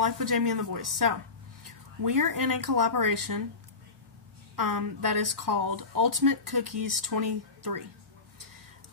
Life with Jami and the Boys. So, we are in a collaboration um, that is called Ultimate Cookies 23,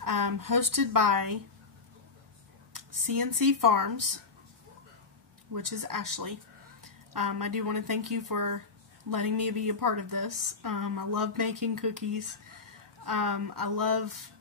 um, hosted by C & C Farms, which is Ashley. Um, I do want to thank you for letting me be a part of this. Um, I love making cookies. Um, I love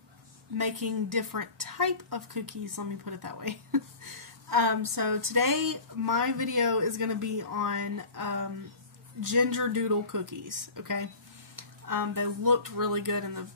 making different type of cookies, let me put it that way. um, so today my video is going to be on um, ginger doodle cookies, okay? Um, they looked really good in the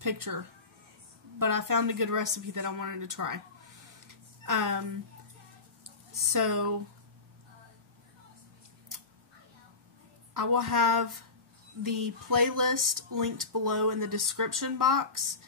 picture, but I found a good recipe that I wanted to try. Um, so I will have the playlist linked below in the description box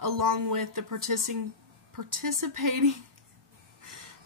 along with the participating participating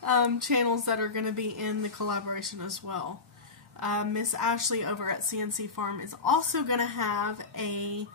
um, channels that are going to be in the collaboration as well. Uh, Miss Ashley over at C & C Farm is also going to have a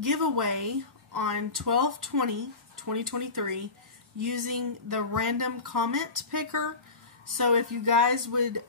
giveaway on 12-20 2023 using the random comment picker. So if you guys would,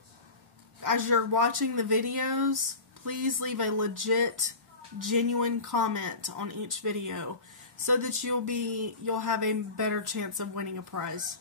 as you're watching the videos, please leave a legit, genuine comment on each video so that you'll be you'll have a better chance of winning a prize.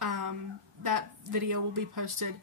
Um, that video will be posted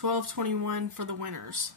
1221 for the winners.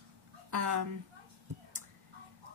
Um,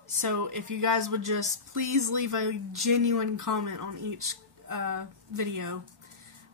so if you guys would just please leave a genuine comment on each uh, video,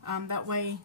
um, that way,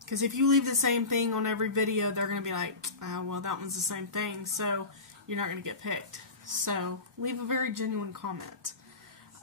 because if you leave the same thing on every video, they're going to be like, oh, well, that one's the same thing, so you're not going to get picked. So leave a very genuine comment.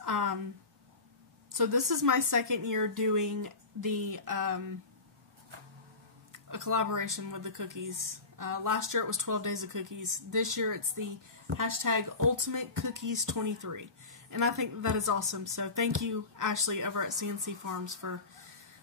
Um, so this is my second year doing the um, a collaboration with the cookies. Uh, last year it was 12 days of cookies. This year it's the hashtag Ultimate Cookies 23. And I think that is awesome. So thank you, Ashley, over at C & C Farms for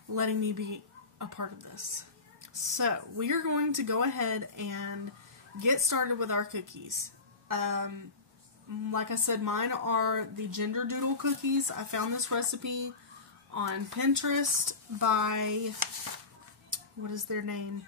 letting me be a part of this. So we are going to go ahead and get started with our cookies. Um, like I said, mine are the Ginger Doodle cookies. I found this recipe on Pinterest by, what is their name?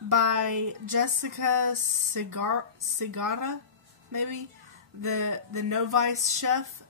By Jessica Cigar Segarra, maybe? The, the Novice Chef.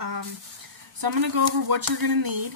Um, so I'm going to go over what you're going to need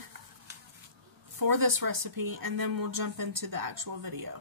for this recipe, and then we'll jump into the actual video.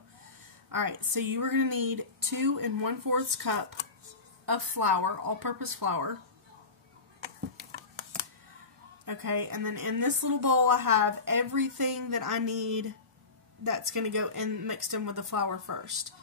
Alright, so you are going to need two and one-fourths cup of flour, all-purpose flour. Okay, and then in this little bowl I have everything that I need that's going to go in mixed in with the flour first.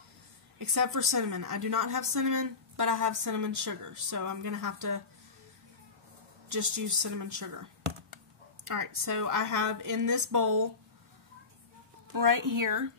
Except for cinnamon. I do not have cinnamon, but I have cinnamon sugar. So I'm going to have to just use cinnamon sugar. Alright, so I have in this bowl right here.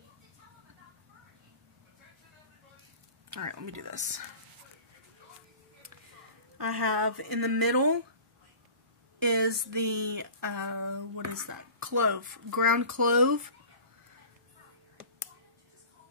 Alright, let me do this. I have in the middle is the, uh, what is that? Clove. Ground clove.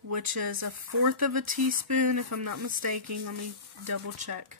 Which is a fourth of a teaspoon, if I'm not mistaken. Let me double check.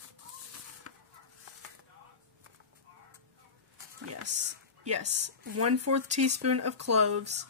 Yes. Yes. One fourth teaspoon of cloves.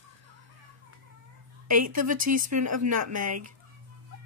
Eighth of a teaspoon of nutmeg.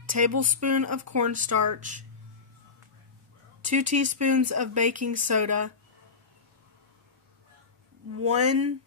Tablespoon of cornstarch 2 teaspoons of baking soda, 1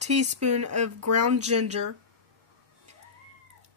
teaspoon of ground ginger,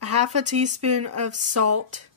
a half a teaspoon of salt.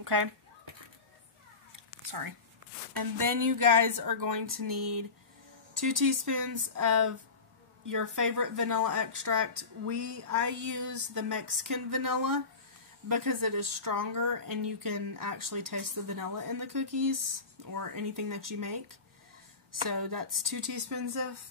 Okay? Sorry. And then you guys are going to need 2 teaspoons of your favorite vanilla extract. We I use the Mexican vanilla because it is stronger and you can actually taste the vanilla in the cookies or anything that you make. So that's two teaspoons of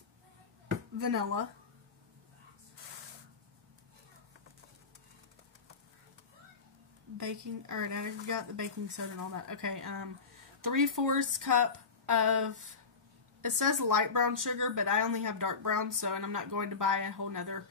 vanilla. Baking, alright, I got the baking soda and all that. Okay, um, three-fourths cup of, it says light brown sugar, but I only have dark brown, so, and I'm not going to buy a whole nother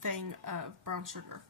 thing of brown sugar.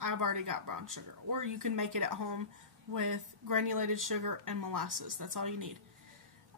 I've already got brown sugar. Or you can make it at home with granulated sugar and molasses. That's all you need.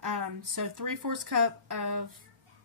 Um, so 3 fourths cup of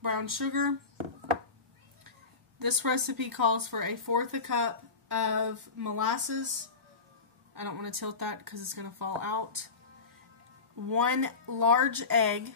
brown sugar. This recipe calls for a fourth a cup of molasses. I don't want to tilt that because it's going to fall out. One large egg.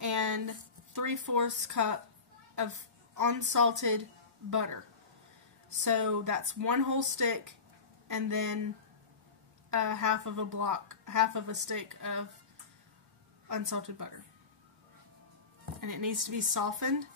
And three-fourths cup of unsalted butter. So that's one whole stick and then half of a block, half of a stick of unsalted butter. And it needs to be softened.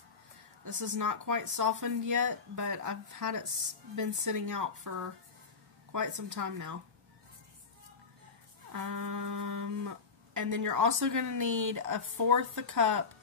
This is not quite softened yet, but I've had it been sitting out for quite some time now. Um, and then you're also going to need a fourth a cup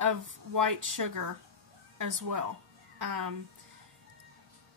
of white sugar as well. Um,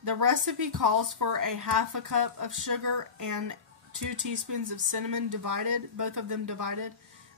the recipe calls for a half a cup of sugar and two teaspoons of cinnamon divided, both of them divided,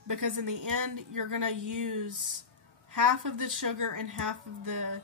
because in the end you're going to use half of the sugar and half of the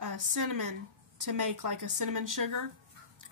uh, cinnamon to make like a cinnamon sugar.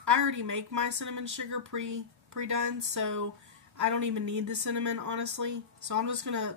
I already make my cinnamon sugar pre pre done, so I don't even need the cinnamon honestly. So I'm just gonna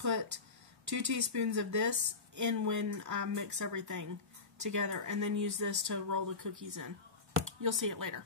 put two teaspoons of this in when I mix everything together and then use this to roll the cookies in. You'll see it later.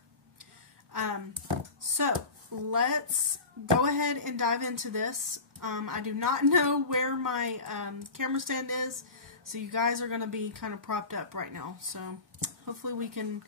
Um, so let's go ahead and dive into this. Um, I do not know where my um, camera stand is, so you guys are going to be kind of propped up right now. So hopefully we can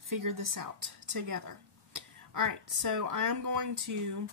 figure this out together. Alright, so I am going to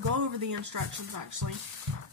go over the instructions actually.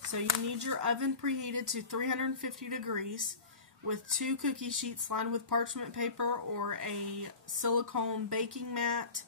So you need your oven preheated to 350 degrees with two cookie sheets lined with parchment paper or a silicone baking mat,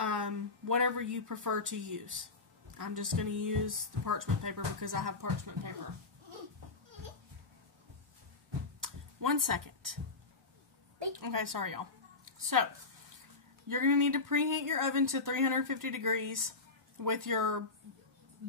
um, whatever you prefer to use. I'm just going to use the parchment paper because I have parchment paper. One second. Okay, sorry y'all. So, you're going to need to preheat your oven to 350 degrees with your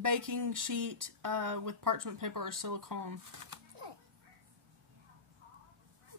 baking sheet uh, with parchment paper or silicone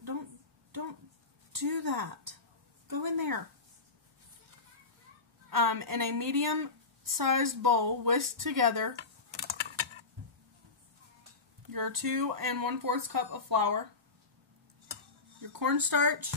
don't, don't do that. Go in there. Um, in a medium-sized bowl, whisk together your two and one-fourth cup of flour, your cornstarch,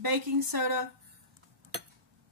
baking soda,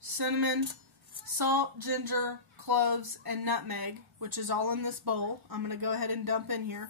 cinnamon, salt, ginger, cloves, and nutmeg, which is all in this bowl. I'm going to go ahead and dump in here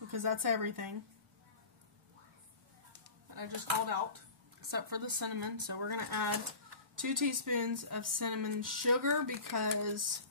because that's everything that I just called out, except for the cinnamon. So we're going to add two teaspoons of cinnamon sugar because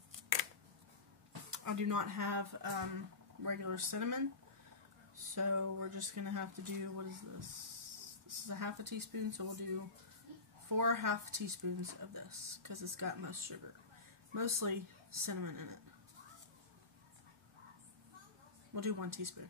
I do not have um, regular cinnamon. So we're just going to have to do, what is this? This is a half a teaspoon, so we'll do four half teaspoons of this because it's got most sugar. Mostly cinnamon in it. We'll do one teaspoon.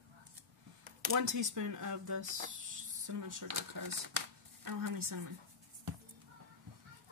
One teaspoon of this cinnamon sugar because I don't have any cinnamon.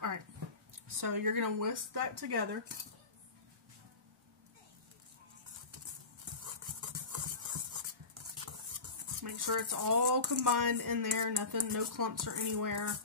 Alright, so you're going to whisk that together. Make sure it's all combined in there, nothing, no clumps or anywhere.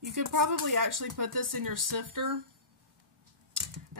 You could probably actually put this in your sifter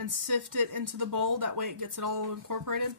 and sift it into the bowl. That way it gets it all incorporated.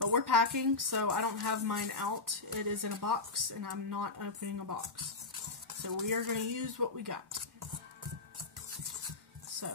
But we're packing, so I don't have mine out. It is in a box, and I'm not opening a box. So we are going to use what we got. So,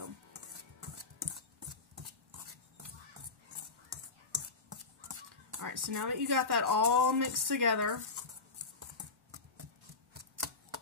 alright, so now that you got that all mixed together,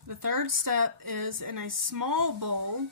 the third step is in a small bowl,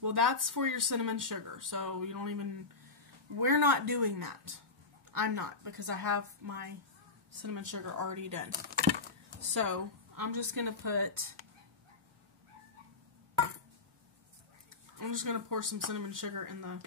well, that's for your cinnamon sugar, so you don't even... We're not doing that. I'm not, because I have my cinnamon sugar already done. So, I'm just going to put... I'm just going to pour some cinnamon sugar in the...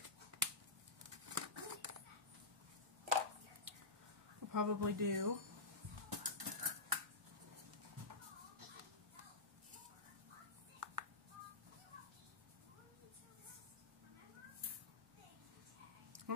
I'll probably do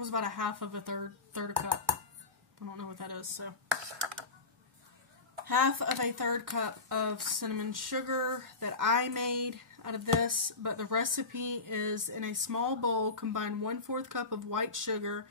was about a half of a third, third a cup. I don't know what that is, so. half of a third cup of cinnamon sugar that I made out of this, but the recipe is in a small bowl, combine one fourth cup of white sugar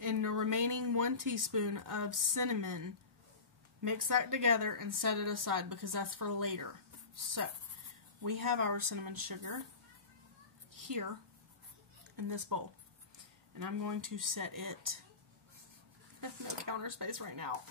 and the remaining one teaspoon of cinnamon. Mix that together and set it aside because that's for later. So, we have our cinnamon sugar here in this bowl. And I'm going to set it, no counter space right now,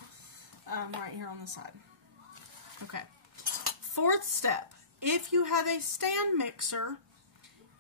um, right here on the side. Okay. Fourth step, if you have a stand mixer,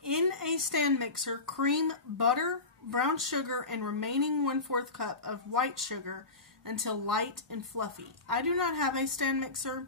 in a stand mixer, cream butter, brown sugar, and remaining one-fourth cup of white sugar until light and fluffy. I do not have a stand mixer,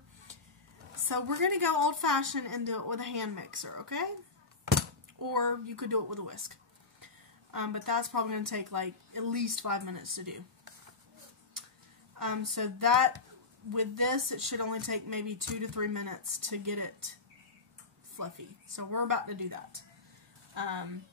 so we're going to go old-fashioned and do it with a hand mixer, okay? Or you could do it with a whisk. Um, but that's probably going to take like at least five minutes to do. Um, so that, with this, it should only take maybe two to three minutes to get it fluffy. So we're about to do that. Um,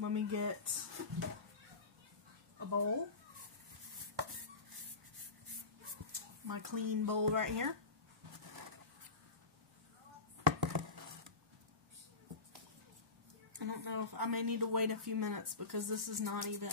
let me get a bowl. My clean bowl right here. I don't know if I may need to wait a few minutes because this is not even.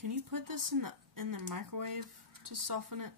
Can you put this in the in the microwave to soften it?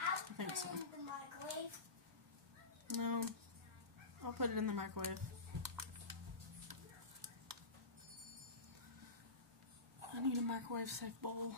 I think so. No, I'll put it in the microwave. I need a microwave safe bowl.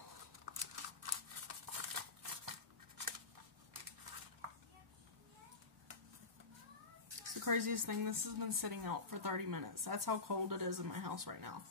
It's the craziest thing. This has been sitting out for 30 minutes. That's how cold it is in my house right now.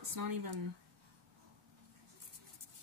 It's not even...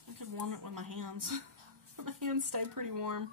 I could warm it with my hands. my hands stay pretty warm.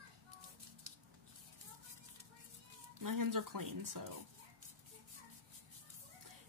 My hands are clean, so...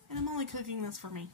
And I'm only cooking this for me.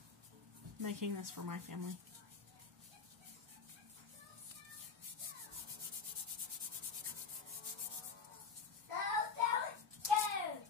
Making this for my family.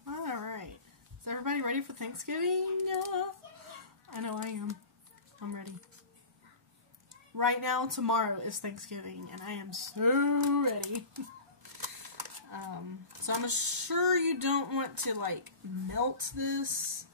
Alright. Is everybody ready for Thanksgiving? I know I am. I'm ready. Right now, tomorrow is Thanksgiving, and I am so ready. um, so I'm sure you don't want to, like, melt this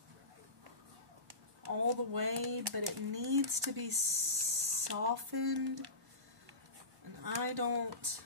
all the way, but it needs to be softened. And I don't...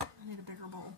I need a bigger bowl.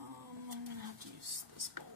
Um, I'm going to have to use this bowl.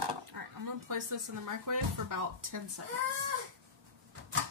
Alright, I'm going to place this in the microwave for about 10 seconds. Mom,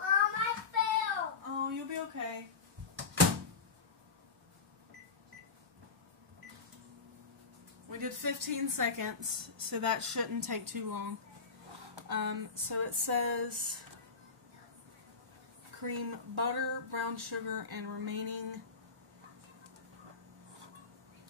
I fell. Oh, you'll be okay. We did 15 seconds, so that shouldn't take too long. Um, so it says cream, butter, brown sugar, and remaining.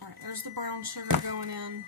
Alright, there's the brown sugar going in.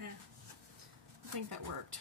Okay, I think that worked.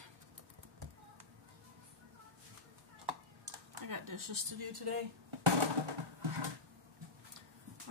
I got dishes to do today. I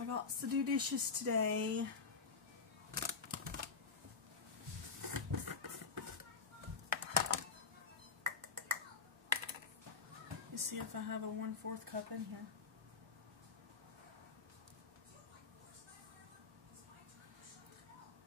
got to do dishes today. Let's see if I have a one fourth cup in here.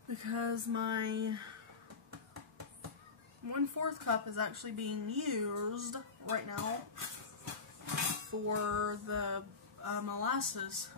Because my one fourth cup is actually being used right now for the uh, molasses.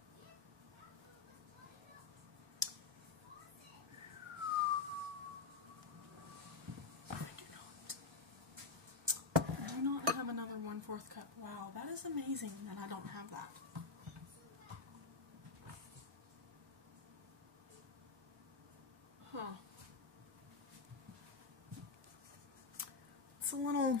It's a little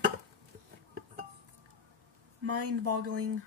mind-boggling.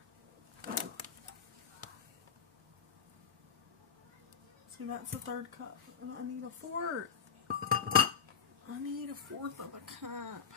See, that's the third cup. I need a fourth. I need a fourth of a cup.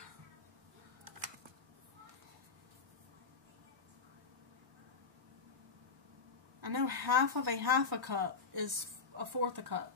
I know half of a half a cup is a fourth a cup.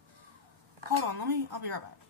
Hold on, let me, I'll be right back.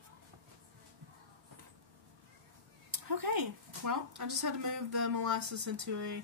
Okay, well, I just had to move the molasses into a,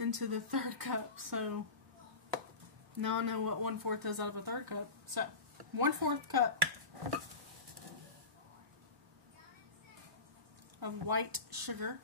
into the third cup, so now I know what one fourth is out of a third cup. So, one fourth cup of white sugar,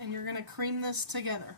and you're going to cream this together,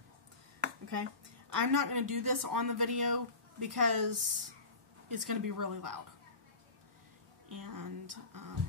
okay? I'm not going to do this on the video because it's going to be really loud. And, um,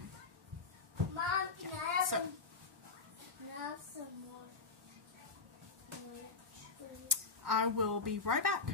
Mom, can I have so- some, can I have some more? milk, please? I will be right back.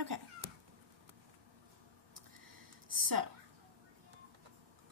Okay. So,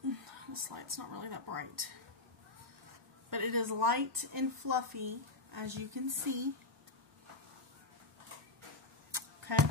this light's not really that bright. But it is light and fluffy, as you can see. Okay.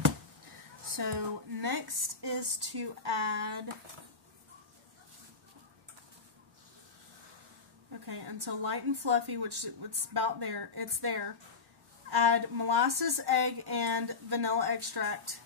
So, next is to add Okay, until light and fluffy, which it's about there, it's there. Add molasses, egg, and vanilla extract.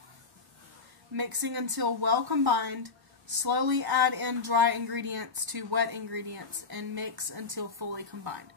Mixing until well combined. Slowly add in dry ingredients to wet ingredients and mix until fully combined.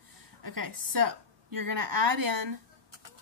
Okay, so you're going to add in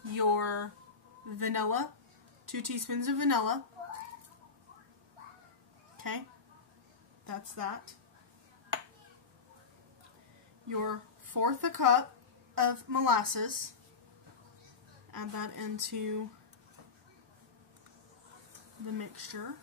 your vanilla, two teaspoons of vanilla. Okay, that's that your fourth a cup of molasses. Add that into the mixture.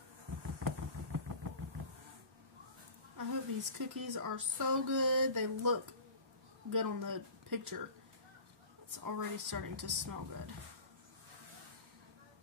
I hope these cookies are so good. They look good on the picture. It's already starting to smell good.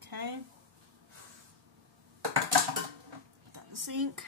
Okay. Put that in the sink.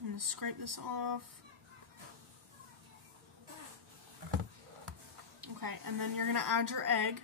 I'm going to scrape this off. And then you're going to add your egg,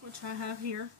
which I have here.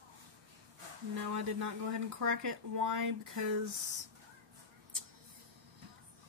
No, I did not go ahead and crack it. Why? Because,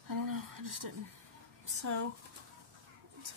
I don't know, I just didn't. So,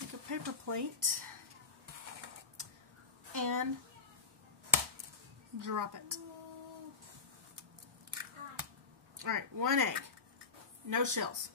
take a paper plate and drop it. Alright, one egg. No shells.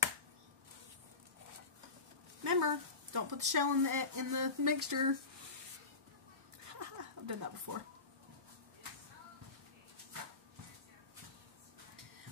Remember, don't put the shell in the in the mixture. I've done that before.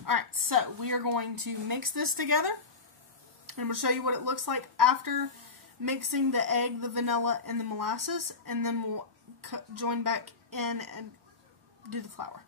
Alright, so we are going to mix this together. And I'm going to show you what it looks like after mixing the egg, the vanilla, and the molasses. And then we'll join back in and do the flour.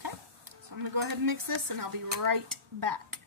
Okay? So I'm going to go ahead and mix this and I'll be right back.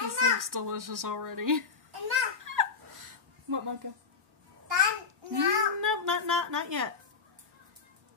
This Emma. looks delicious already. Emma, What, Micah? that now. Nope, not, not, not yet.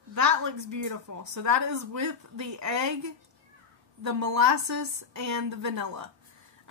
That looks beautiful. So that is with the egg, the molasses, and the vanilla.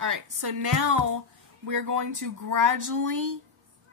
Alright, so now we're going to gradually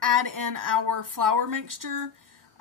add in our flour mixture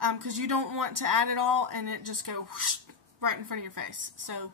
um, because you don't want to add it all and it just go whoosh, right in front of your face. So,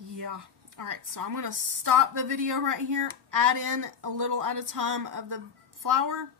yeah. Alright, so I'm going to stop the video right here, add in a little at a time of the flour,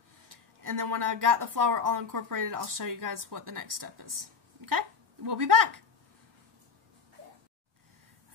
and then when I got the flour all incorporated, I'll show you guys what the next step is. Okay? We'll be back.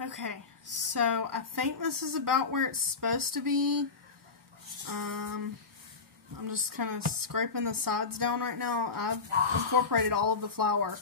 Okay, so I think this is about where it's supposed to be. Um, I'm just kind of scraping the sides down right now. I've incorporated all of the flour.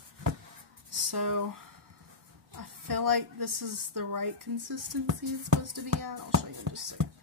So I feel like this is the right consistency it's supposed to be at. I'll show you in just a second.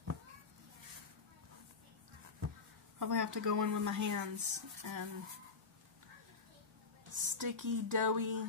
Probably have to go in with my hands and sticky, doughy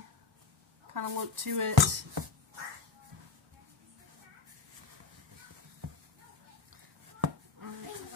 kind of look to it.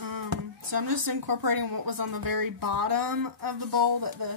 Um, so I'm just incorporating what was on the very bottom of the bowl that the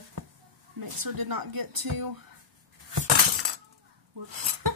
mixer did not get to. Whoops.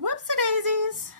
Whoopsie daisies.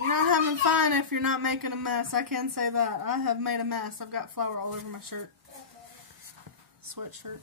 You're not having fun if you're not making a mess. I can say that. I have made a mess. I've got flour all over my shirt. sweatshirt.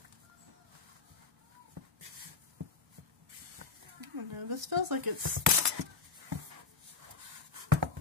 I don't know. This feels like it's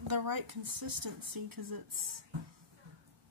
the right consistency because it's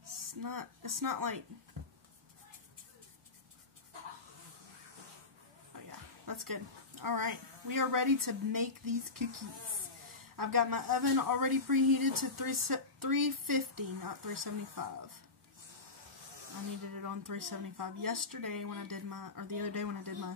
it's not it's not like oh yeah that's good all right we are ready to make these cookies I've got my oven already preheated to 3 350 not 375 I needed it on 375 yesterday when I did my or the other day when I did my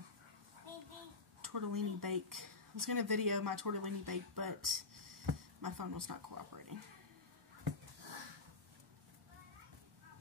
tortellini bake I was going to video my tortellini bake but my phone was not cooperating.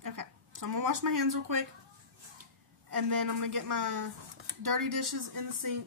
Okay, so I'm going to wash my hands real quick. And then I'm going to get my dirty dishes in the sink.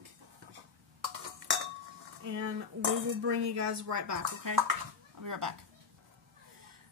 And we will bring you guys right back, okay? I'll be right back.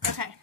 Okay,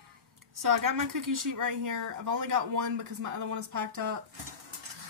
so I got my cookie sheet right here. I've only got one because my other one is packed up.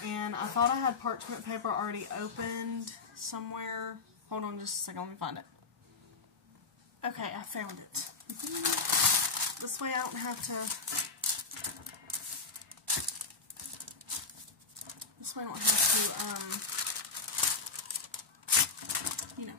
And I thought I had parchment paper already opened somewhere. Hold on just a second, let me find it. Okay, I found it. This way I don't have to... This way I don't have to, um... You know...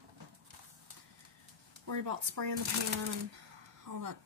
Worry about spraying the pan and all that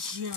junk.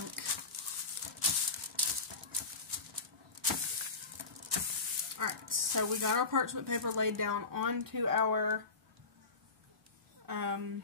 Alright, so we got our parchment paper laid down onto our... Um,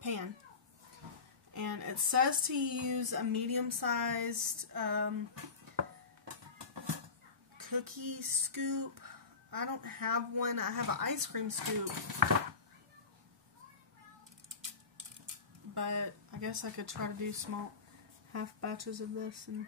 pan. And it says to use a medium-sized um, cookie scoop. I don't have one. I have an ice cream scoop. But I guess I could try to do small half batches of this and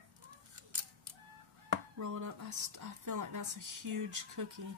roll it up. I, I feel like that's a huge cookie.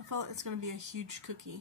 I feel like it's going to be a huge cookie.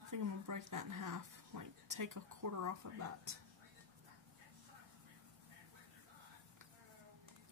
I think I'm going to break that in half. Like, take a quarter off of that.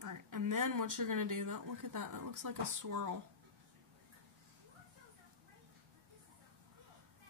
Alright, and then what you're going to do, that look at that, that looks like a swirl.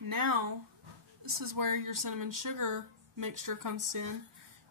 Now, this is where your cinnamon sugar mixture comes in.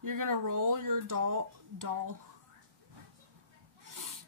You're going to roll your doll, doll,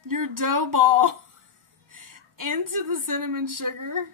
your dough ball into the cinnamon sugar.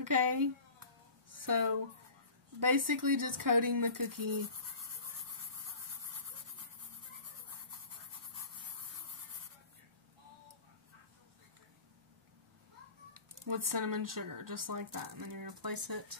Okay, so basically just coating the cookie with cinnamon sugar, just like that. And then you're going to place it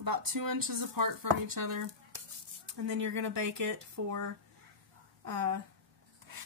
about two inches apart from each other. And then you're going to bake it for uh,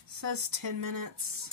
says 10 minutes,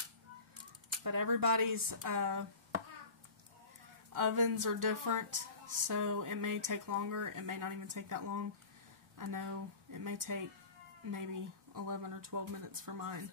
but everybody's uh, ovens are different, so it may take longer. It may not even take that long. I know it may take maybe 11 or 12 minutes for mine.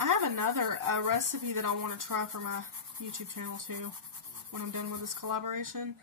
I have another uh, recipe that I want to try for my YouTube channel too when I'm done with this collaboration.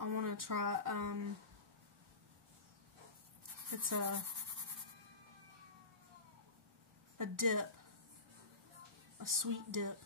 I want to try um, it's a a dip, a sweet dip.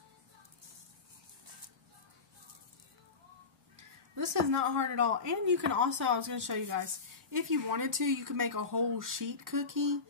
This is not hard at all. And you can also, I was going to show you guys, if you wanted to, you could make a whole sheet cookie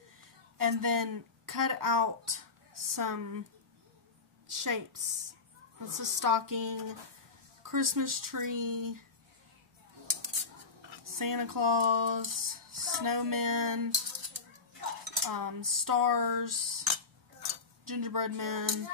and then cut out some shapes. That's a stocking, Christmas tree, Santa Claus, snowmen, um, stars, gingerbread men,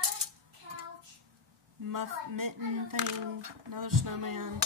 muff mitten thing, another snowman,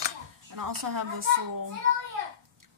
and I also have this little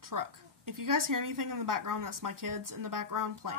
truck. If you guys hear anything in the background, that's my kids in the background playing.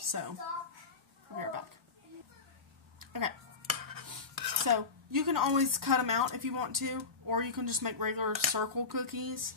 So, Be right back. Okay. So, you can always cut them out if you want to, or you can just make regular circle cookies.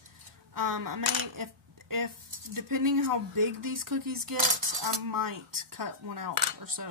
Um, I may, if if, depending how big these cookies get, I might cut one out or so.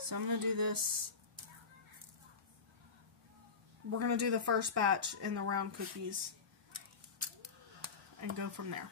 So I'm going to do this. We're going to do the first batch in the round cookies and go from there.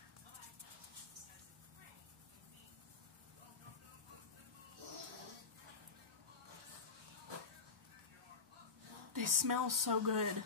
They smell so good.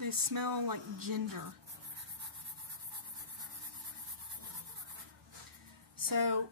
They smell like ginger. So,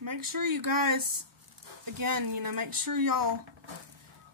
make sure you guys, again, you know, make sure y'all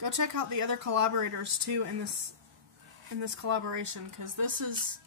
go check out the other collaborators too in this in this collaboration because this is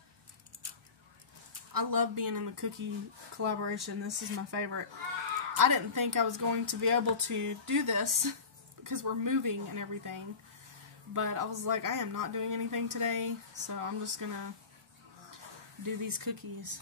I love being in the cookie collaboration. This is my favorite. I didn't think I was going to be able to do this because we're moving and everything. But I was like, I am not doing anything today, so I'm just gonna do these cookies.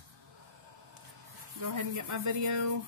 Go ahead and get my video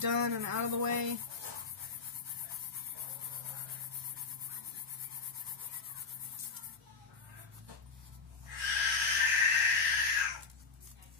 done and out of the way.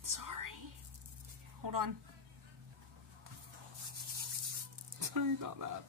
Sorry. Hold on. Sorry about that.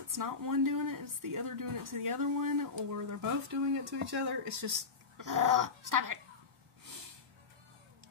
It's not one doing it, it's the other doing it to the other one, or they're both doing it to each other. It's just, stop it.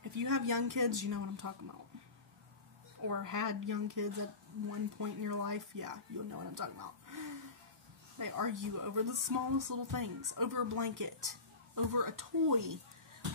If you have young kids, you know what I'm talking about. Or had young kids at one point in your life, yeah, you'll know what I'm talking about. They argue over the smallest little things, over a blanket, over a toy,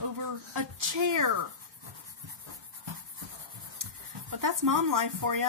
over a chair. But that's mom life for you.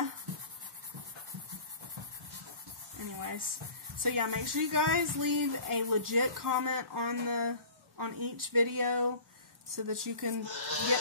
Anyways, so yeah, make sure you guys leave a legit comment on the on each video so that you can get.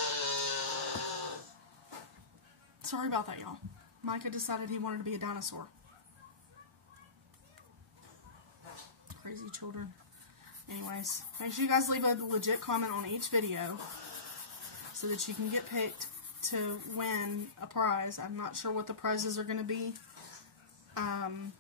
Sorry about that, y'all. Micah decided he wanted to be a dinosaur. Crazy children. Anyways, make sure you guys leave a legit comment on each video so that you can get picked to win a prize. I'm not sure what the prizes are going to be. Um,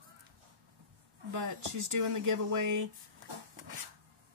but she's doing the giveaway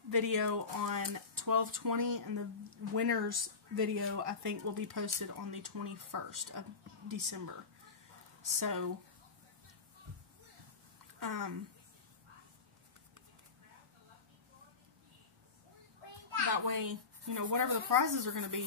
video on 1220 and the winner's video I think will be posted on the 21st of December. So um that way, you know, whatever the prizes are going to be,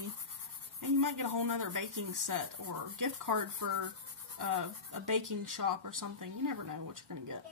and you might get a whole nother baking set or gift card for uh, a baking shop or something. You never know what you're going to get.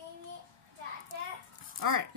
Alright,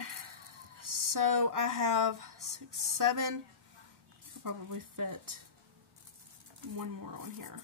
so I have six, seven, I'll probably fit one more on here.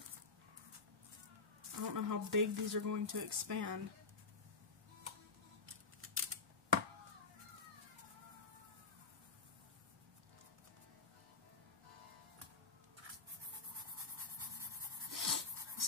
I don't know how big these are going to expand.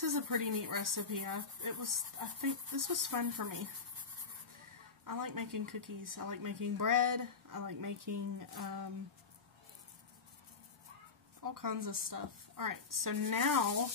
This is a pretty neat recipe. I, it was, I think this was fun for me. I like making cookies. I like making bread. I like making um, all kinds of stuff. Alright, so now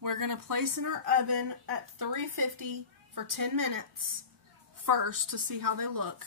we're going to place in our oven at 350 for 10 minutes first to see how they look.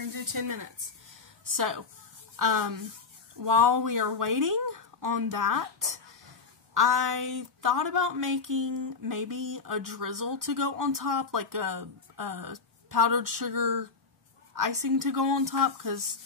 Going to do 10 minutes. So, um, while we are waiting on that, I thought about making maybe a drizzle to go on top, like a, a powdered sugar icing to go on top, because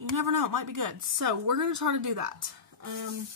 you never know, it might be good. So, we're going to try to do that. Um,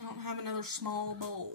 I don't have another small bowl.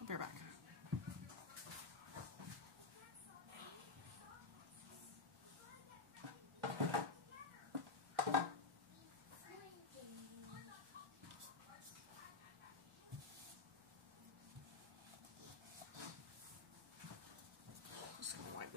I'll be right back.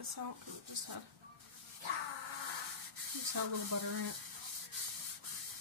This out just had just had a little butter in it.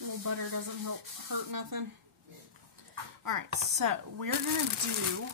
A little butter doesn't help hurt nothing. Alright, so we're gonna do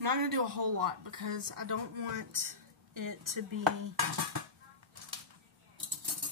I'm not gonna do a whole lot because I don't want it to be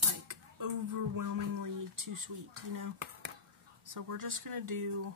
like overwhelmingly too sweet, you know? So we're just gonna do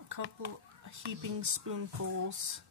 a couple heaping spoonfuls.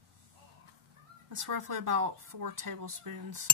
That's roughly about four tablespoons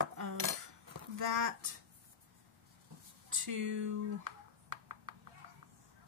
of that to,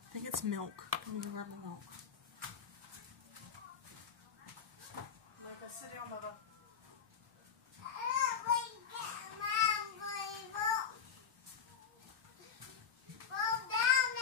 I think it's milk. Let me grab the milk. Micah, sit down, Bubba.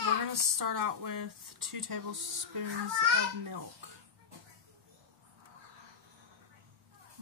We're going to start out with two tablespoons of milk.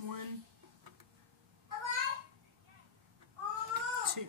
One, two.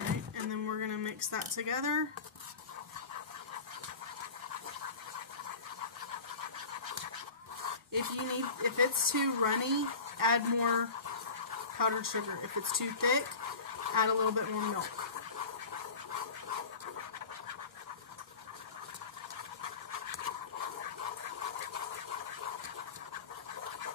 Alright, and then we're going to mix that together. If you need, if it's too runny, add more powdered sugar. If it's too thick, add a little bit more milk.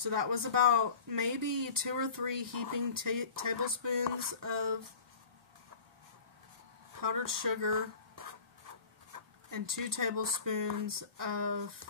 So that was about maybe two or three heaping ta tablespoons of powdered sugar and two tablespoons of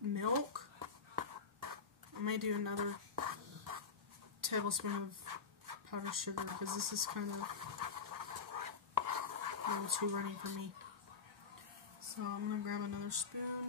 milk. I may do another tablespoon of powdered sugar because this is kind of a little too runny for me. So I'm going to grab another spoon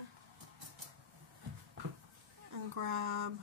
and grab,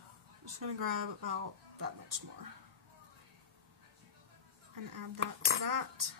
just going to grab about that much more and add that to that.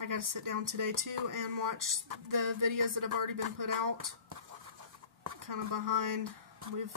I got to sit down today too and watch the videos that have already been put out. Kind of behind. We've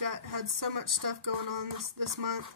got had so much stuff going on this this month.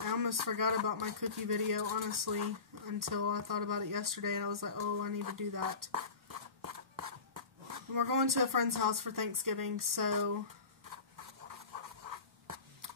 I almost forgot about my cookie video, honestly, until I thought about it yesterday and I was like, oh, I need to do that. And we're going to a friend's house for Thanksgiving, so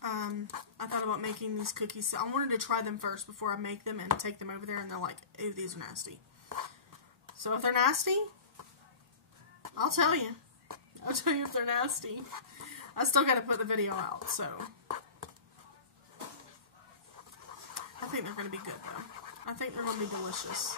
um, I thought about making these cookies. So I wanted to try them first before I make them and take them over there, and they're like, ew, these are nasty. So if they're nasty, I'll tell you. I'll tell you if they're nasty. I still got to put the video out, so. I think they're going to be good, though. I think they're going to be delicious.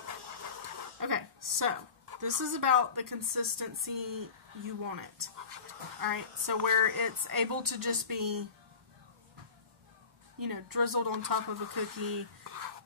Okay, so this is about the consistency you want it. Alright, so where it's able to just be you know, drizzled on top of a cookie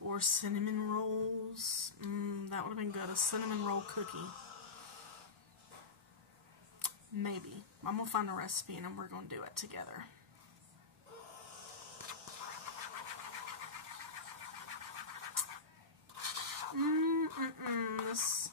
or cinnamon rolls. Mm, that would have been good. A cinnamon roll cookie. Maybe. I'm going to find a recipe and then we're going to do it together. This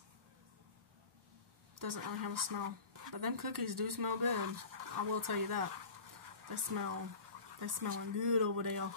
doesn't really have a smell. But them cookies do smell good. I will tell you that. They smell they're smelling good over there.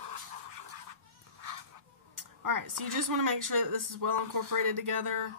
Alright, so you just want to make sure that this is well incorporated together.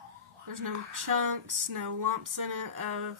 There's no chunks, no lumps in it of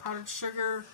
powdered sugar,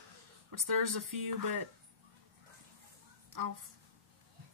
which there's a few, but I'll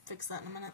fix that in a minute.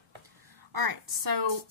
Alright, so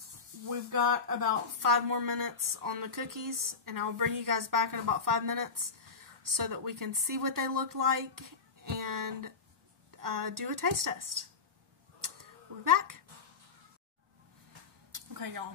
we've got about five more minutes on the cookies, and I'll bring you guys back in about five minutes so that we can see what they look like and uh, do a taste test. We'll be back. Okay, y'all.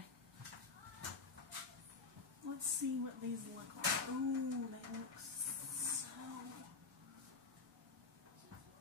Let's see what these look like. Ooh, they look so,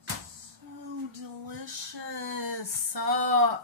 so delicious. Oh,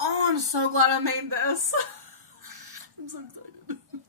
I'm so glad I made this. I'm so excited.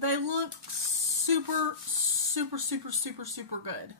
they look super, super, super, super, super good.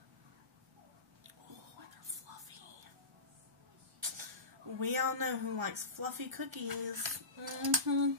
we all know who likes fluffy cookies. Mm-hmm.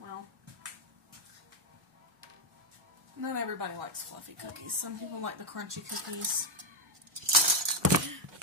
Well, not everybody likes fluffy cookies. Some people like the crunchy cookies.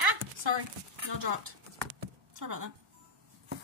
Ah! Sorry. No dropped. Sorry about that.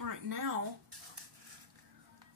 Alright, now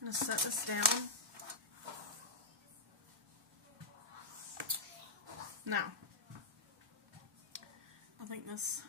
I'm going to set this down. Now, I think this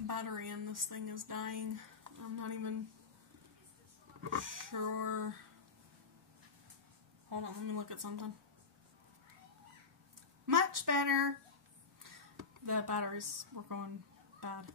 battery in this thing is dying. I'm not even sure. Hold on, let me look at something. Much better. The batteries were going bad.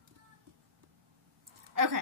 Okay.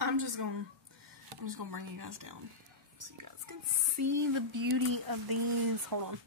I'm just gonna I'm just gonna bring you guys down so you guys can see the beauty of these. Hold on.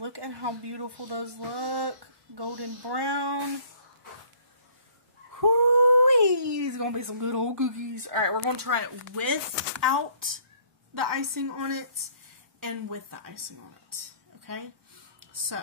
Look at how beautiful those look. Golden brown. Whoo! These are gonna be some good old cookies. Alright, we're gonna try it without the icing on it and with the icing on it. Okay? So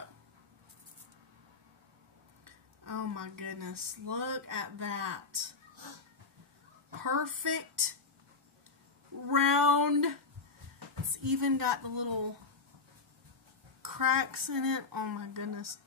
Oh my goodness. Look at that. Perfect. Round. It's even got the little cracks in it. Oh my goodness.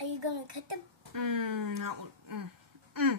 Are you gonna cut them? Mmm, that look. Mm, mm.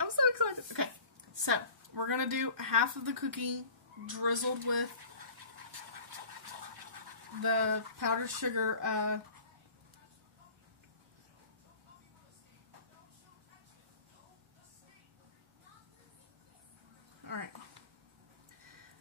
I'm so excited. Okay, so we're gonna do half of the cookie drizzled with the powdered sugar. Uh, all right.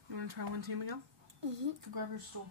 You want to try one too, Miguel? Mm-hmm. Grab your stool.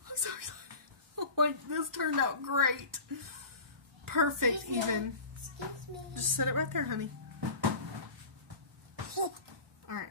I'm so excited. Like, this turned out great. Perfect, even. Excuse me. Just set it right there, honey. Alright.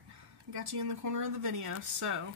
In the corner of the video, so.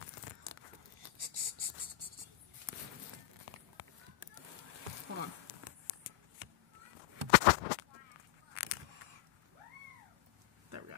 Hold on. There we go.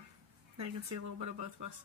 Now you can see a little bit of both of us.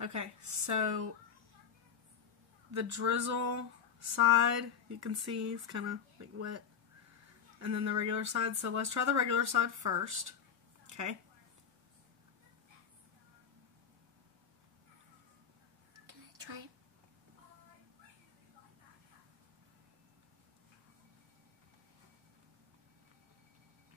Okay, so the drizzle side, you can see it's kind of like wet. And then the regular side. So let's try the regular side first. Okay. Can I try it?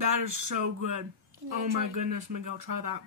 That is so good. Can Oh my goodness, Miguel, try that.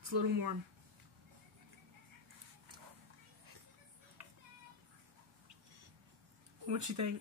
It's a little warm. What you think?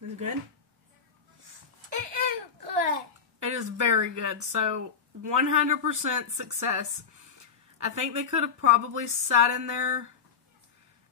Is it good? It is good. It is very good. So 100% success. I think they could have probably sat in there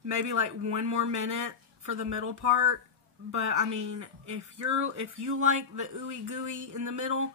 maybe like one more minute for the middle part. But I mean, if you're if you like the ooey gooey in the middle,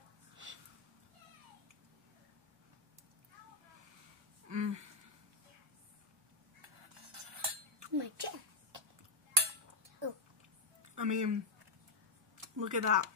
mm, My check. I mean, look at that.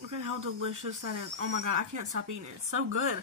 Look at how delicious that is. Oh my god, I can't stop eating it. It's so good.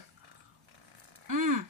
Mmm.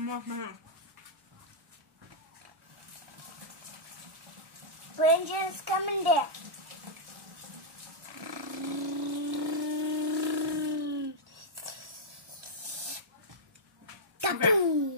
I'm off my hand. Bridget's coming down. Okay.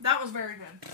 That was very good.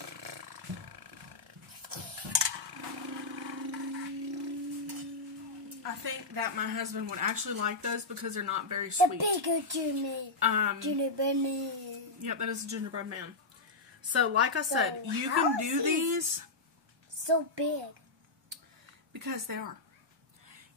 I think that my husband would actually like those because they're not very sweet. The bigger Jimmy. Um, Junior Bunny. yep, that is a gingerbread man. So, like I said, So you can do these So big. because they are.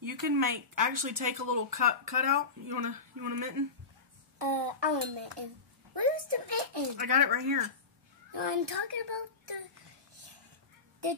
You can make actually take a little cut cut out. You wanna you want a mitten? Uh, I want a mitten. Where's the mitten? I got it right here. No, I'm talking about the the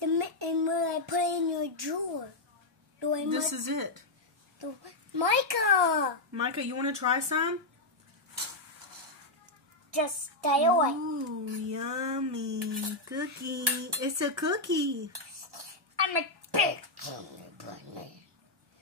the mitten where I put it in your drawer. The way This is it. the, Micah, Micah, you want to try some? Just stay away. Ooh, yummy cookie! It's a cookie. I'm a big bunny.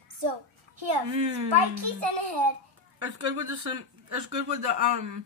So here, Mm. spikies in the head. It's good with the sim. It's good with the um,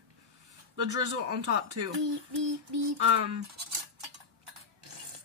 the drizzle on top too. Beep beep beep. Um,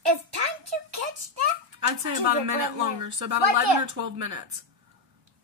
It's time to catch that. I'd say about a minute longer, so about Right eleven there. or twelve minutes.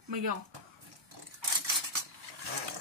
Miguel.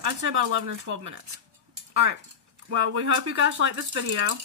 I'd say about eleven or twelve minutes. All right. Well, we hope you guys like this video.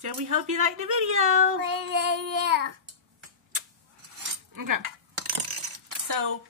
So we hope you like the video. Yeah. Okay. So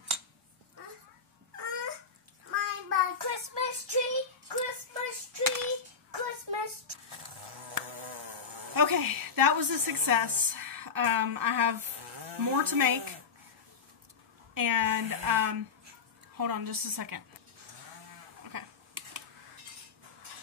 my, my Christmas tree, Christmas tree, Christmas. Okay, that was a success. Um, I have more to make. And, um, hold on just a second. Okay.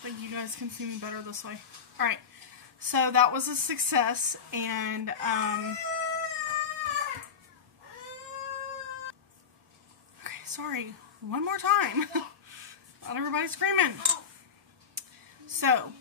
Think you guys can see me better this way. Alright, so that was a success. And, um, okay, sorry. One more time. Not everybody screaming. So,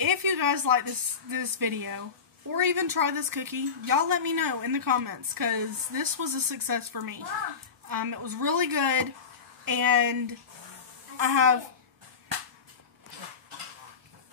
if you guys like this this video or even try this cookie, y'all let me know in the comments because this was a success for me. Um, it was really good and I have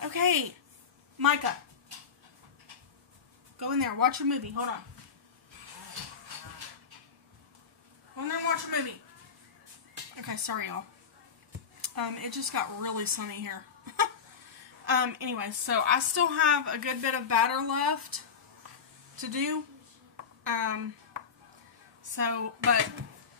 okay. Micah. Go in there. Watch your movie. Hold on. Go in there and watch your movie. Okay sorry y'all. Um, it just got really sunny here. Um, anyway, so I still have a good bit of batter left to do. Um, so, but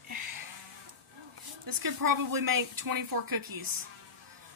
this could probably make 24 cookies.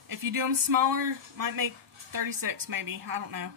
If you do them smaller, might make 36 maybe. I don't know.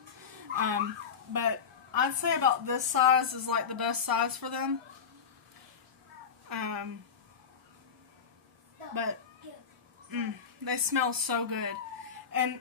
Um, but I'd say about this size is like the best size for them. Um, but mm, they smell so good. And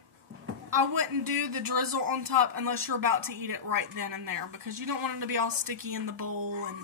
I wouldn't do the drizzle on top unless you're about to eat it right then and there because you don't want it to be all sticky in the bowl and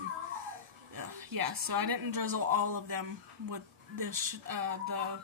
uh, yeah. So I didn't drizzle all of them with this uh, the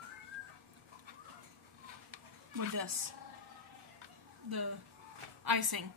with this the icing.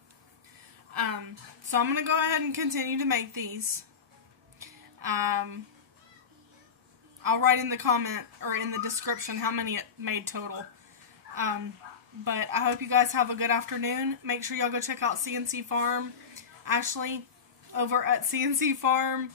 Um, so I'm gonna go ahead and continue to make these. Um, I'll write in the comment or in the description how many it made total. Um, but I hope you guys have a good afternoon. Make sure y'all go check out C & C Farm. Ashley over at C & C Farm.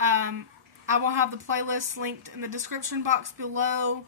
Um, I will have the playlist linked in the description box below.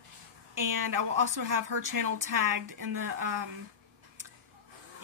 And I will also have her channel tagged in the um,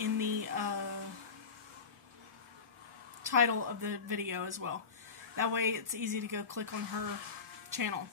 in the uh, title of the video as well. That way it's easy to go click on her channel.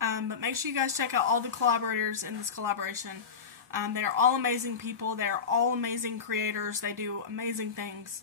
Um, but make sure you guys check out all the collaborators in this collaboration. Um, they are all amazing people. They are all amazing creators. They do amazing things.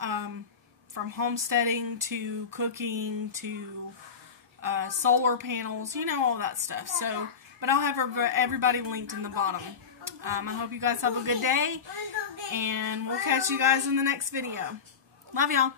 Um, from homesteading to cooking to uh, solar panels, you know, all that stuff. So, but I'll have everybody linked in the bottom. Um, I hope you guys have a good day, and we'll catch you guys in the next video. Love y'all.